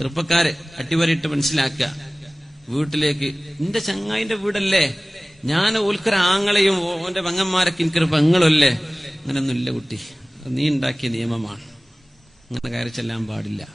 ചെറുപ്പക്കാര് അടിവരയിട്ട് മനസ്സിലാക്കുക. വീട്ടിലേക്ക് എന്റെ ചങ്ങായിന്റെ വീടല്ലേ? ഞാൻ ഓൽക്കൊരു ആങ്ങളെയും ഓന്റെ പെങ്ങന്മാരൊക്കെ എനിക്കൊരു പെങ്ങളുമല്ലേ അങ്ങനൊന്നുമില്ല കുട്ടി. നീ ഉണ്ടാക്കിയ നിയമമാണ്. അങ്ങനെ കയറി ചെല്ലാൻ പാടില്ല.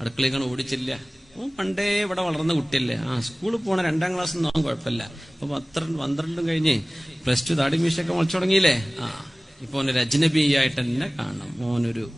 അടുക്കളേക്കാണ് ഓടിച്ചില്ല ഓൻ പണ്ടേ ഇവിടെ വളർന്ന കുട്ടിയല്ലേ? ആ സ്കൂളിൽ പോണ രണ്ടാം ക്ലാസ് ഒന്നും കുഴപ്പമില്ല. അപ്പൊ പന്ത്രണ്ട് പന്ത്രണ്ടും കഴിഞ്ഞ് പ്ലസ് ടു താടി മീശൊക്കെ മുളച്ചു തുടങ്ങിയില്ലേ? ആ ഇപ്പൊ ഓനൊരു അജ്നബിയായിട്ട് തന്നെ കാണണം. മോനൊരു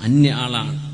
അന്യ ആളാണ്.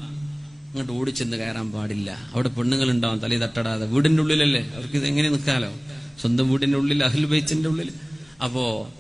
അങ്ങോട്ട് ഓടിച്ചെന്ന് കയറാൻ പാടില്ല. അവിടെ പെണ്ണുങ്ങൾ ഉണ്ടാവും തലയിൽ തട്ടടാതെ. വീടിന്റെ ഉള്ളിലല്ലേ? അവർക്ക് ഇത് എങ്ങനെ നിൽക്കാലോ? സ്വന്തം വീടിന്റെ ഉള്ളിൽ അഹിൽ ബൈച്ചിന്റെ ഉള്ളിൽ. അപ്പോ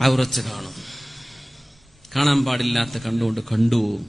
അവറച്ച് കാണും. കാണാൻ പാടില്ലാത്ത കണ്ടുകൊണ്ട് കണ്ടു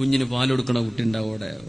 കുഞ്ഞിന് പാൽ കൊടുക്കണ കുട്ടി ഉണ്ടാവും അവിടെ.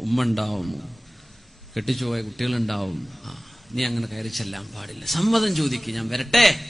ഉമ്മ ഉണ്ടാവും. കെട്ടിച്ചു പോയ കുട്ടികളുണ്ടാവും. നീ അങ്ങനെ കയറി ചെല്ലാൻ പാടില്ല. സമ്മതം ചോദിക്കും ഞാൻ വരട്ടെ.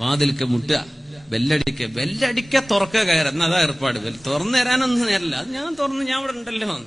വാതിൽക്ക് മുട്ടുക. ബെല്ലടിക്ക ബെല്ലടിക്ക തുറക്ക കയറുന്ന അതാ ഏർപ്പാട്. തുറന്നു തരാനൊന്നും നേരല്ല. അത് ഞാൻ തുറന്ന് ഞാൻ ഇവിടെ ഉണ്ടല്ലോ.